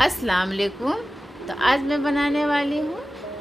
अस्सलाम वालेकुम तो आज मैं बनाने वाली हूँ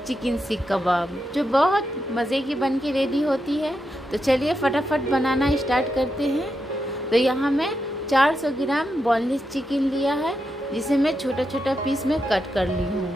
चिकन सीख कबाब, जो बहुत मज़े की बन के रेडी होती है। तो चलिए फटाफट बनाना स्टार्ट करते हैं। तो यहाँ मैं 400 ग्राम बोनलेस चिकन लिया है, जिसे मैं छोटा छोटा पीस में कट कर ली हूँ।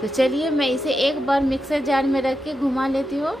तो चलिए मैं इसे एक बार मिक्सर जार में रख के घुमा लेती हूँ।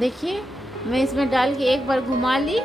देखिए, मैं इसमें डाल के एक बार घुमा ली।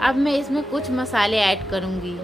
अब मैं इसमें कुछ मसाले ऐड करूँगी।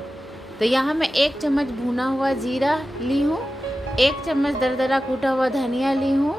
तो यहाँ मैं एक चम्मच भुना हुआ जीरा ली हूँ, एक चम्मच दरदरा कूटा हुआ धनिया ली हूँ,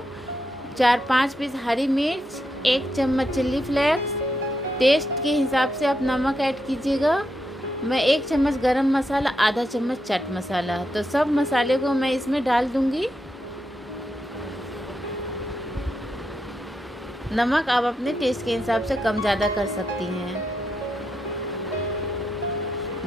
चार पाँच पीस हरी मिर्च, एक चम्मच चिल्ली फ्लेक्स। टेस्ट के हिसाब से आप नमक ऐड कीजिएगा। मैं एक चम्मच गरम मसाला, आधा चम्मच चाट मसाला। तो सब मसाले को मैं इसमें डाल दूँगी। नमक आप अपने टेस्ट के हिसाब से कम ज़्यादा कर सकती हैं।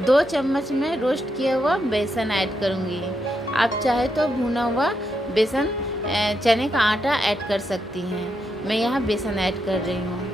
दो चम्मच में रोस्ट किया हुआ बेसन ऐड करूँगी। आप चाहे तो भुना हुआ बेसन चने का आटा ऐड कर सकती हैं। मैं यहाँ बेसन ऐड कर रही हूँ।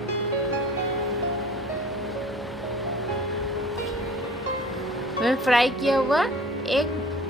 मैं फ्राई किया हुआ एक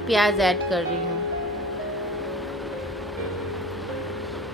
प्याज ऐड कर रही हूँ।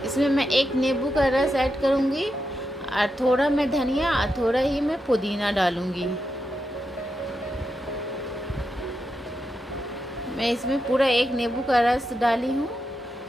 इसमें मैं एक नींबू का रस ऐड करूँगी, और थोड़ा मैं धनिया, और थोड़ा ही मैं पुदीना डालूँगी। मैं इसमें पूरा एक नींबू का रस डाली हूँ।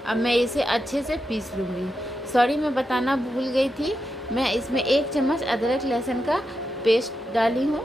अब मैं इसे अच्छे से पीस लूँगी। सॉरी मैं बताना भूल गई थी। मैं इसमें एक चम्मच अदरक लहसुन का पेस्ट डाली हूँ।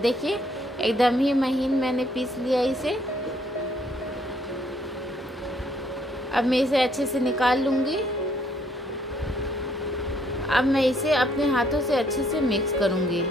देखिए, एकदम ही महीन मैंने पीस लिया इसे। अब मैं इसे अच्छे से निकाल लूँगी। अब मैं इसे अपने हाथों से अच्छे से मिक्स करूँगी।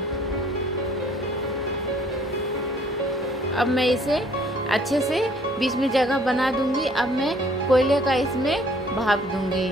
अब मैं इसे अच्छे से बीच में जगह बना दूँगी। अब मैं कोयले का इसमें भाप दूँगी।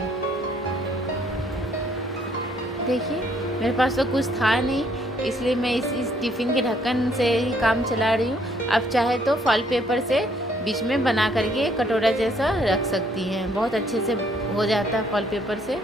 देखिए, मेरे पास तो कुछ था नहीं, इसलिए मैं इस इस टिफ़िन के ढक्कन से ही काम चला रही हूँ। अब चाहे तो फॉल पेपर से बीच में बना करके कटोरा जैसा रख सकती हैं। बहुत अच्छे से हो जाता है फॉल पेपर से।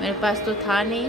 मेरे पास तो था नहीं।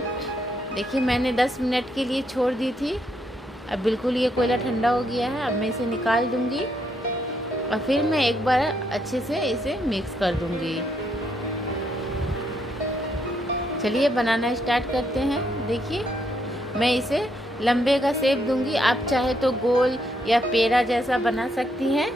देखिए, मैंने 10 मिनट के लिए छोड़ दी थी। अब बिल्कुल ये कोयला ठंडा हो गया है। अब मैं इसे निकाल दूँगी। और फिर मैं एक बार अच्छे से इसे मिक्स कर दूँगी। चलिए बनाना स्टार्ट करते हैं। देखिए, मैं इसे लंबे का सेप दूँगी। आप चाहे तो गोल या पेड़ा जैसा बना सकती हैं।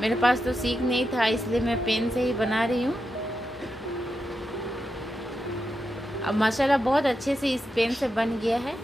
मेरे पास तो सीख नहीं था, इसलिए मैं पेन से ही बना रही हूँ। अब माशाल्लाह बहुत अच्छे से इस पेन से बन गया है।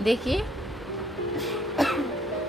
देखिए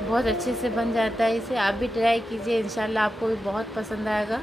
बहुत अच्छे से बन जाता है इसे। आप भी ट्राई कीजिए, इंशाल्लाह आपको भी बहुत पसंद आएगा।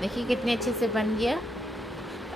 देखिए कितने अच्छे से बन गया।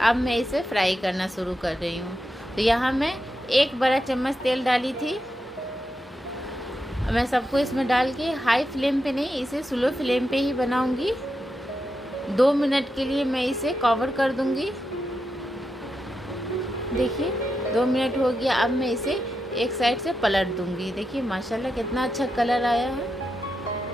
अब मैं इसे फ्राई करना शुरू कर रही हूँ। तो यहाँ मैं एक बड़ा चम्मच तेल डाली थी। मैं सबको इसमें डाल के हाई फ्लेम पे नहीं, इसे स्लो फ्लेम पे ही बनाऊँगी। दो मिनट के लिए मैं इसे कवर कर दूँगी। देखिए। दो मिनट हो गया, अब मैं इसे एक साइड से पलट दूँगी। देखिए, माशाल्लाह, कितना अच्छा कलर आया है।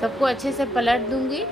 सबको अच्छे से पलट दूँगी।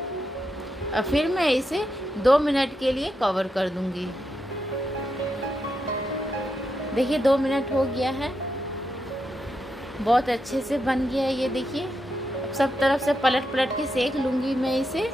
और फिर मैं इसे दो मिनट के लिए कवर कर दूँगी। देखिए, दो मिनट हो गया है। बहुत अच्छे से बन गया है ये, देखिए। सब तरफ़ से पलट पलट के सेक लूँगी मैं इसे।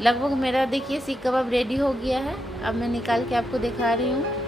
लगभग मेरा, देखिए सीख कबाब रेडी हो गया है। अब मैं निकाल के आपको दिखा रही हूँ।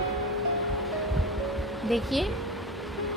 देखिए,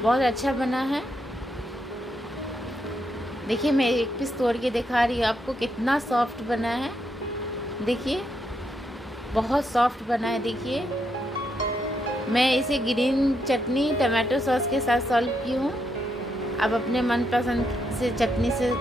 बहुत अच्छा बना है। देखिए, मैं एक पीस तोड़ के दिखा रही हूँ आपको कितना सॉफ्ट बना है। देखिए, बहुत सॉफ्ट बना है, देखिए। मैं इसे ग्रीन चटनी, टमाटो सॉस के साथ सॉल्व की हूँ। आप अपने मनपसंद से चटनी से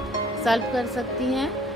सॉल्व कर सकती हैं।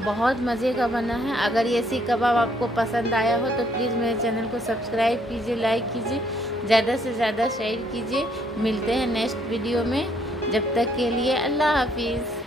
बहुत मज़े का बना है। अगर ये सीख कबाब आपको पसंद आया हो तो प्लीज़ मेरे चैनल को सब्सक्राइब कीजिए, लाइक कीजिए, ज़्यादा से ज़्यादा शेयर कीजिए। मिलते हैं नेक्स्ट वीडियो में। जब तक के लिए अल्लाह हाफिज़।